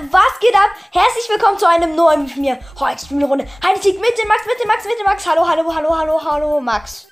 was geht ab? Herzlich willkommen zu einem neuen mit mir. Heute spielen wir eine Runde. Heinzig mit dem Max, mit dem Max, mit dem Max. Hallo, hallo, hallo, hallo, hallo, Max.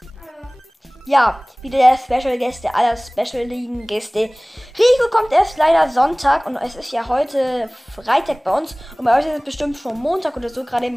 Ja, wieder der Special Gäste aller Special Ligen Gäste. Rico kommt erst leider Sonntag und es ist ja heute Freitag bei uns. Und bei euch ist es bestimmt schon Montag oder so, gerade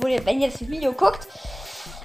wo, ihr, wenn ihr das Video guckt.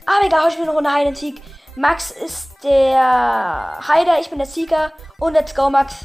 Aber egal, heute spielen wir eine Runde and Seek. Max ist der Heider, ich bin der Seeker. Und let's go, Max.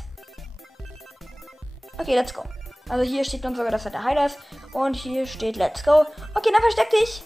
Okay, let's go. Also hier steht dann sogar, dass er der Heiler ist. Und hier steht Let's go. Okay, dann versteck dich.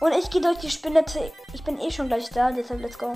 Und ich gehe durch die Spinne. Ich bin eh schon gleich da, deshalb Let's go.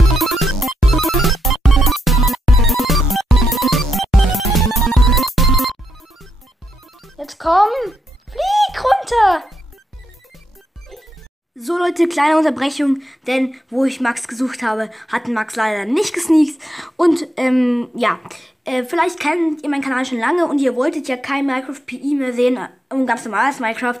Leute, kleine Unterbrechung, denn wo ich Max gesucht habe, hat Max leider nicht gesneakt. Und ähm, ja, äh, vielleicht kennt ihr meinen Kanal schon lange und ihr wolltet ja kein Minecraft PE mehr sehen, äh, ein ganz normales Minecraft.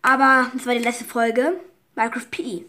Aber das war die letzte Folge, Minecraft PE.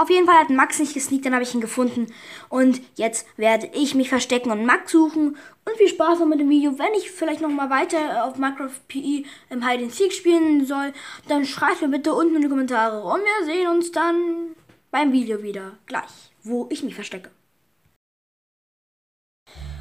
Auf jeden Fall hat Max nicht gesneakt, dann habe ich ihn gefunden. Und jetzt werde ich mich verstecken und Max suchen. Und viel Spaß noch mit dem Video. Wenn ich vielleicht noch mal weiter auf Minecraft PE im Hide and Seek spielen soll, dann schreibt mir bitte unten in die Kommentare. Und wir sehen uns dann beim Video wieder. Gleich, wo ich mich verstecke.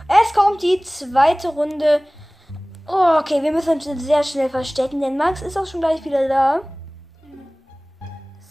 Es kommt die zweite Runde. Oh, okay, wir müssen uns sehr schnell verstecken, denn Max ist auch schon gleich wieder da.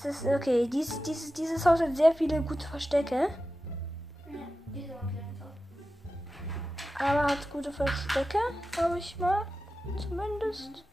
Ist okay. Dies, dieses, dieses Haus hat sehr viele gute Verstecke. Aber hat gute Verstecke, glaube ich mal. Zumindest.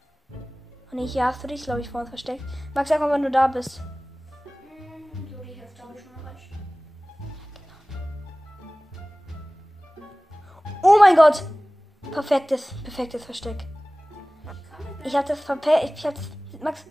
Und ich, hier hast du dich, glaube ich, vor uns versteckt. Max, sag mal, wann du da bist. Oh mein Gott! Perfektes, perfektes Versteck. Ich habe das verpe ich hab das, Max,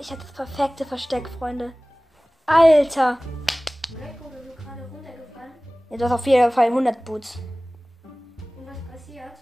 ich habe das perfekte Versteck, Freunde. Alter. Ja, du hast auf jeden Fall 100 Boots. Und was passiert?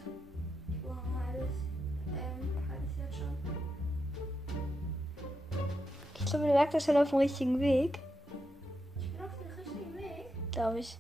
Oh, halbes, ähm, halbes Jahr schon. Ich glaube, du merkst schon auf dem richtigen Weg. Ich bin auf dem richtigen Weg. Glaube ich.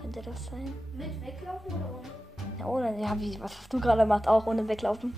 Könnte das sein? Mit weglaufen oder ohne? Ja, ohne. Ja, wie, was hast du gerade gemacht? Auch ohne weglaufen.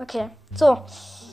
Okay. So.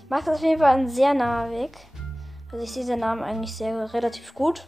Macht auf jeden Fall ein sehr naher Weg. Also ich sehe den Namen eigentlich sehr relativ gut.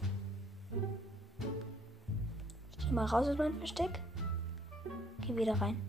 Ich gehe mal raus aus meinem Versteck. Geh wieder rein.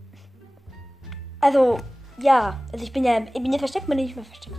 Also, ja. Also ich bin ja, ich bin ja versteckt, bin ich nicht mehr versteckt.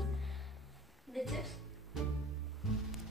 Mit Tipps?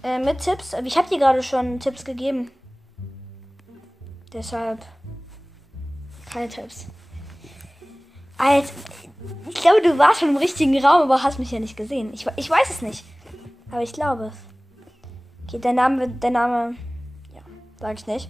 Äh, mit Tipps. Aber ich habe dir gerade schon Tipps gegeben. Deshalb keine Tipps. Als, ich glaube, du warst schon im richtigen Raum, aber hast mich ja nicht gesehen. Ich, ich weiß es nicht. Aber ich glaube es. Okay, dein Name dein Name, ja, sag ich nicht.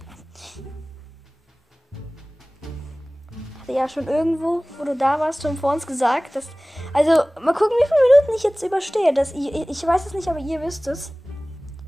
Hatte ja schon irgendwo, wo du da warst, schon vor uns gesagt, dass, also, mal gucken, wie viele Minuten ich jetzt überstehe. Das, ich, ich weiß es nicht, aber ihr wisst es.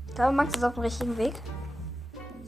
Ich glaube, Max ist auf dem richtigen Weg.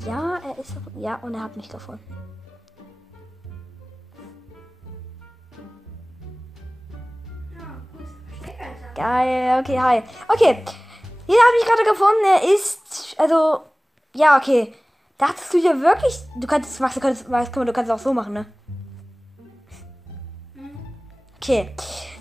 Ja, er ist ja, und er hat mich gefunden. Geil, okay, hi. Okay, hier habe ich gerade gefunden, er ist, also, ja, okay. Dachtest du ja wirklich, du kannst, Max, du kannst, Max, guck mal, du kannst es auch so machen, ne? Okay,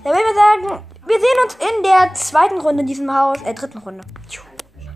dann würde ich mal sagen, wir sehen uns in der zweiten Runde in diesem Haus, äh, dritten Runde.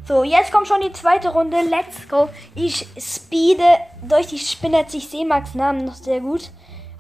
So, jetzt kommt schon die zweite Runde, let's go. Ich speede durch die Spinne, ich sehe Max Namen noch sehr gut.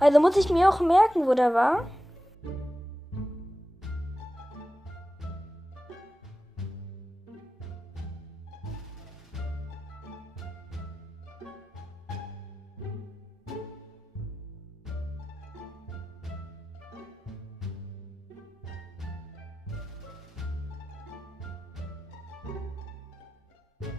Also muss ich mir auch merken, wo der war.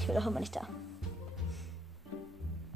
Ich bin auch immer nicht da.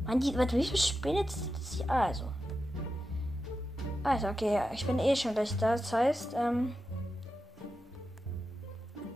Mann, die, warte, wie viele Spiele sind das hier? Also. Also, okay, ich bin eh schon gleich da. Das heißt, ähm.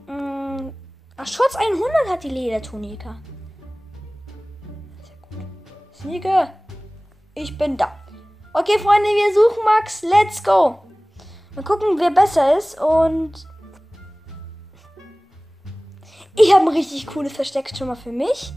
Mh, ach, Schutz 100 hat die Ledertunika. Sehr gut. Sneaker. Ich bin da. Okay, Freunde, wir suchen Max. Let's go. Mal gucken, wer besser ist. Und ich habe ein richtig cooles Versteck schon mal für mich.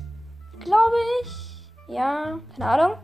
Glaube ich. Ja, keine Ahnung.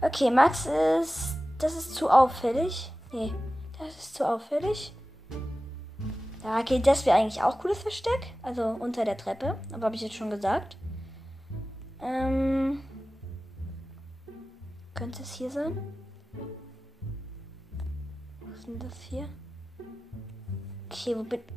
Okay, Max ist. Das ist zu auffällig. Nee, das ist zu auffällig. Ja, okay, das wäre eigentlich auch cooles Versteck. Also unter der Treppe. Aber habe ich jetzt schon gesagt. Ähm. Könnte es hier sein? Was ist denn das hier? Okay, wo bin, bin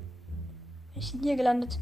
ich denn hier gelandet?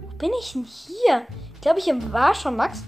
Wo bin ich denn hier? Ich glaube, ich war schon Max.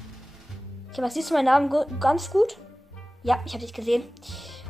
Okay, was siehst du meinen Namen ganz gut? Ja, ich habe dich gesehen.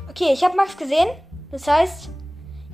Okay, ich habe Max gesehen. Das heißt,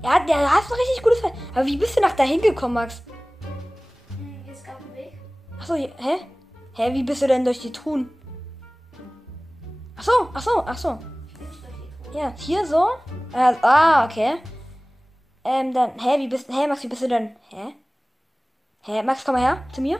ja, der hat ein richtig gutes Ver Aber wie bist du nach dahin gekommen, Max? Jetzt gab ein Weg. Achso, hä? Hä, wie bist du denn durch die Truhen? Ach so, ach so, ach so. Ich bin nicht durch die Truhe. Ja, hier so. Äh, ah, okay. Ähm, dann, hä, wie bist, hä, Max, wie bist du denn? Hä? Hä, Max, komm mal her, zu mir.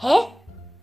Hä?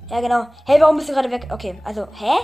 Ja, genau. Hä, warum bist du gerade weg? Okay, also, hä?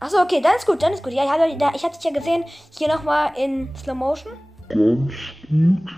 Ach so, okay, dann ist gut, dann ist gut. Ja, ich habe da, ich hatte dich ja gesehen. Hier nochmal in Slow Motion. Ganz gut.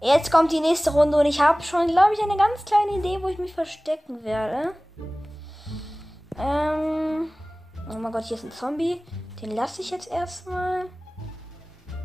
Jetzt kommt die nächste Runde und ich habe schon, glaube ich, eine ganz kleine Idee, wo ich mich verstecken werde. Ähm. Oh mein Gott, hier ist ein Zombie. Den lasse ich jetzt erstmal.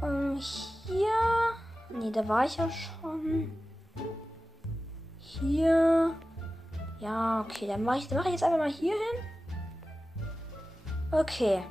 Ähm, hier. Nee, da war ich ja schon. Hier. Ja, okay, dann mache ich, dann mach ich jetzt einfach mal hier hin. Okay.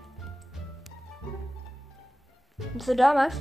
Bist du da, Max?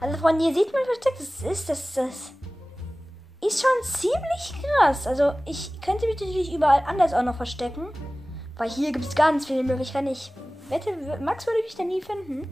Also Freunde, ihr seht mein Versteck, das ist, das, das ist schon ziemlich krass. Also ich könnte mich natürlich überall anders auch noch verstecken. Weil hier gibt es ganz viele Möglichkeiten. Ich wette, Max würde mich da nie finden.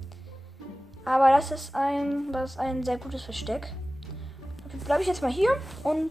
Aber das ist ein, das ist ein sehr gutes Versteck. Bleibe ich jetzt mal hier und.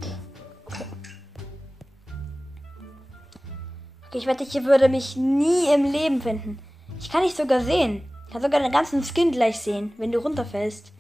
Okay. Okay, ich wette, hier würde mich nie im Leben finden. Ich kann dich sogar sehen. Ich kann sogar den ganzen Skin gleich sehen, wenn du runterfällst.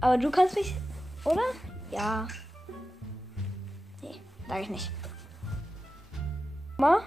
Aber du kannst mich, oder? Ja. Nee, sag ich nicht. Mal.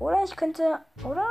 Oder ich könnte, oder?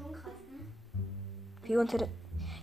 Schon krass, ne? Wie unter der.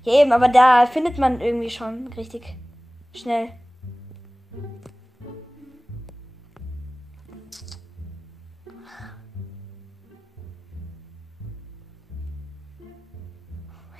Ja, eben, aber da findet man irgendwie schon richtig schnell.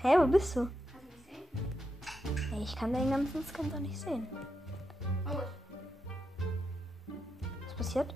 Hä, wo bist du? Nee, ich kann den ganzen Skin doch nicht sehen. Oh. Was passiert?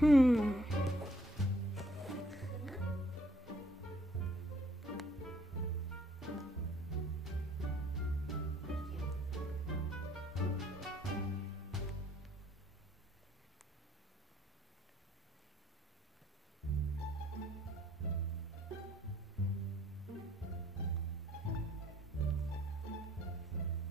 Hm.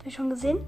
Du mich schon gesehen?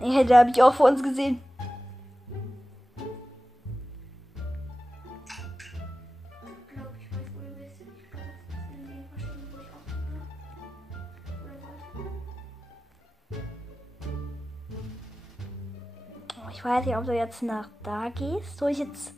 Nee, da habe ich auch vor uns gesehen. Ich glaube, ich weiß, wo du bist. Ich glaube, das ist in dem Verstecken, wo ich auch war. Oder wollte. Ich weiß nicht, ob du jetzt nach da gehst. Soll ich jetzt.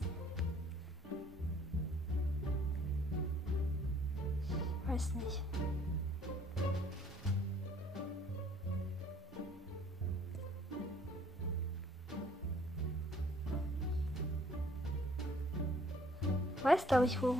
Weiß, glaube ich, wo.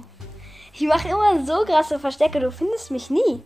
Ich mache immer so krasse Verstecke, du findest mich nie.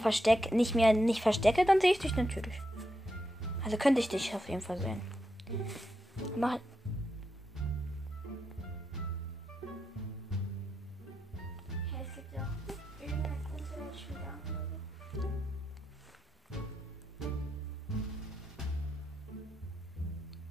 Versteck, nicht mehr, nicht verstecke, dann sehe ich dich natürlich. Also könnte ich dich auf jeden Fall sehen. Mach.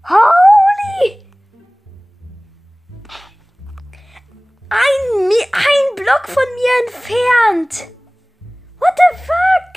Hey, Ein, ein Block von mir entfernt. What the fuck?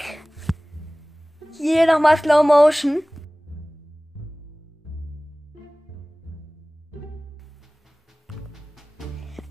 Hier nochmal Slow Motion.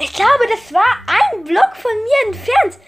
Ich glaube, das war ein Block von mir entfernt.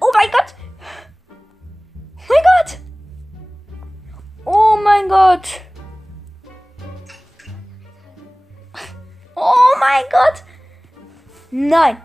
Oh mein Gott. Oh mein Gott. Oh mein Gott. Oh mein Gott. Nein.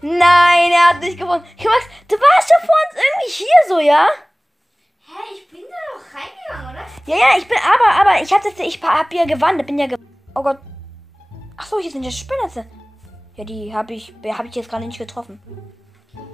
Nein, er hat nicht gewonnen. Max, du warst doch vor uns irgendwie hier so, ja? Hä, ich bin da doch reingegangen, oder? Ja, ja, ich bin aber, aber ich hatte, ich hab hier gewandt, bin ja ge Oh Gott. Ach so, hier sind jetzt Spinnetze. Ja, die habe ich, habe ich jetzt gerade nicht getroffen.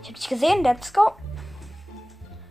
Ich habe dich gesehen, let's go.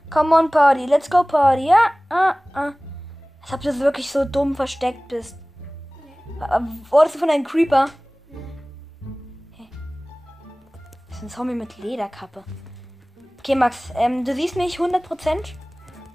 Come on, Party, let's go, Party, ja? Ah, ah. Als ob du wirklich so dumm versteckt bist. Äh, Wurdest du von einem Creeper? Hey. Das ist ein Zombie mit Lederkappe. Okay, Max, ähm, du siehst mich 100%?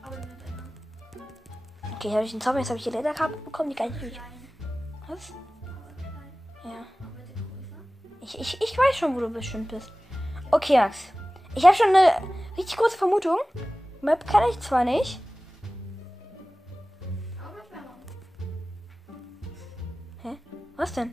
Aber mit einer Okay, habe ich einen Zombie, jetzt habe ich die Lederkappe bekommen, die kann ich nicht. Was? Ja. Ich, ich, ich weiß schon, wo du bestimmt bist. Okay, Max. Ich habe schon eine richtig große Vermutung. Map kann ich zwar nicht. Was denn?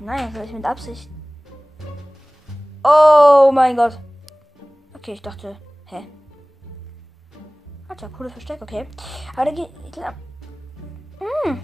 Nein, soll ich mit Absicht. Oh mein Gott. Okay, ich dachte, hä? Alter, cooles Versteck, okay. Aber da geht. Ich glaub. Hm.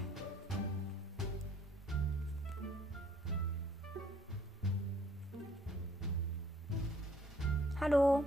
Hallo.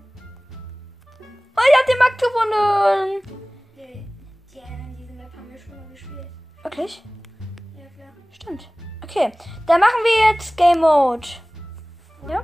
Oh, ich hab den Markt gewonnen. Wirklich? Ja, klar. Stimmt. Okay, dann machen wir jetzt Game Mode. Ja?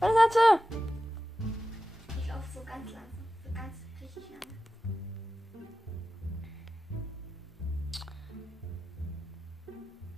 Was sagst du? Ich laufe so ganz langsam. So ganz richtig langsam.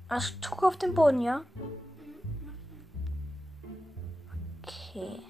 Ach, Tuch auf dem Boden, ja? Okay.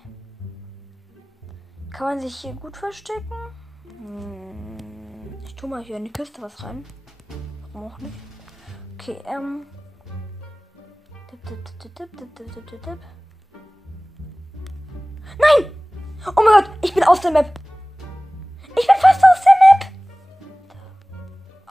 Kann man sich hier gut verstecken? Hm, ich tue mal hier in die Küste was rein auch nicht. Okay, ähm. Nein! Oh mein Gott, ich bin aus der Map. Ich bin fast aus der Map.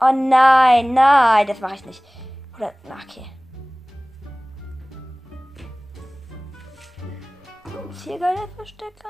Oh nein, nein, das mache ich nicht. Oder, na, okay. Gibt's hier geile Verstecke?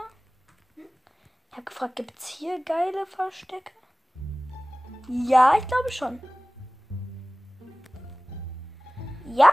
Ich habe gefragt, gibt es hier geile Verstecke? Ja, ich glaube schon. Ja.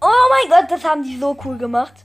Oh mein Gott, das haben die so cool gemacht.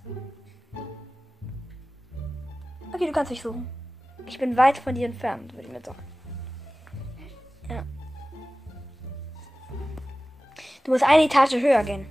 Okay, du kannst mich suchen. Ich bin weit von dir entfernt, würde ich mir sagen. Ja. Du musst eine Etage höher gehen.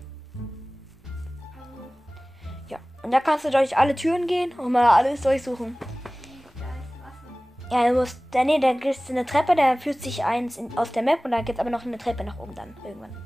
Ja. Und da kannst du durch alle Türen gehen und mal alles durchsuchen. Ja, du musst. Da, nee, da gibt es eine Treppe, da führt sich eins in, aus der Map und da gibt es aber noch eine Treppe nach oben dann. Irgendwann.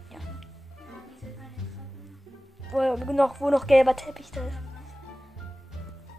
Wo noch, wo noch gelber Teppich da ist.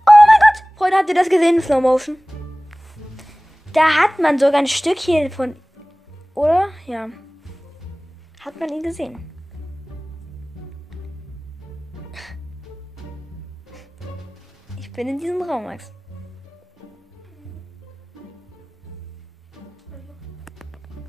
Oh mein Gott! Freunde, habt ihr das gesehen in Slow Motion? Da hat man sogar ein Stückchen von. Oder? Ja. Hat man ihn gesehen. Ich bin in diesem Raum, Max.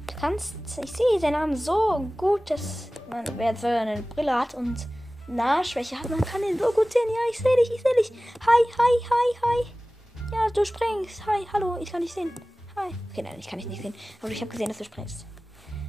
Du kannst. Ich sehe deinen Namen so gut, dass man, wer so eine Brille hat und Nahschwäche hat, man kann ihn so gut sehen. Ja, ich sehe dich, ich sehe dich. Hi, hi, hi, hi. Ja, du springst. Hi, hallo, ich kann dich sehen. Hi. Okay, nein, ich kann dich nicht sehen. Aber ich habe gesehen, dass du springst.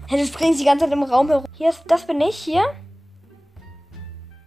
Ja, du springst die ganze Zeit im Raum herum. Hier ist, das bin ich hier.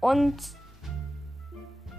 Und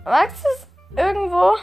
Max ist irgendwo.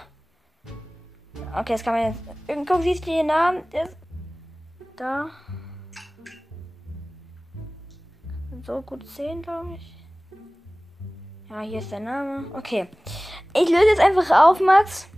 Okay, das kann man jetzt. Irgendwo siehst du den Namen. Der ist da. So gut sehen, glaube ich. Ja, hier ist der Name. Okay. Ich löse jetzt einfach auf, Max.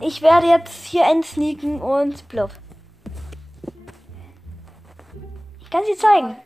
Ich werde jetzt hier einsneaken und blub. Ich kann sie zeigen.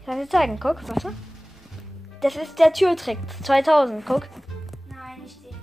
Ich kann sie zeigen. Guck, warte. Das ist der Türtrick 2000. Guck. Nein, nicht den.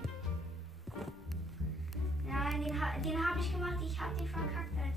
Nein, den, ha den habe ich gemacht. Ich habe den verkackt, Alter.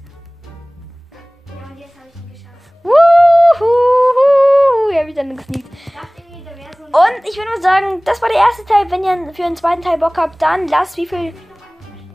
Ja, und jetzt habe ich ihn geschafft. Wuhu! Ja, wieder. Ich dachte irgendwie, da wäre so ein. Und ich will nur sagen, das war der erste Teil. Wenn ihr für den zweiten Teil Bock habt, dann lasst wie viel.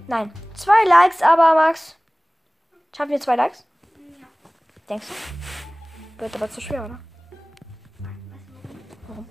Nein, zwei Likes, aber Max. Schaffen wir zwei Likes? Ja. Denkst du? Wird aber zu schwer, oder? Warum?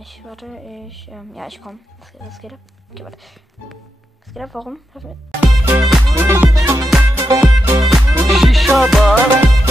Ich warte, ich. Ähm, ja, ich komme. Geht- was geht ab? Okay, warte. Was geht ab? Warum? Schaffen wir-